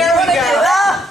Here we go.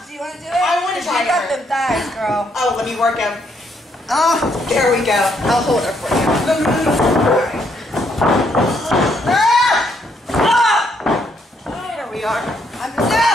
Do you want to do it? I want to try Shake them thighs, girl. Oh, let me work out. Oh, there we go. I'll hold her for you. Ah! Ah! There we are. I'm just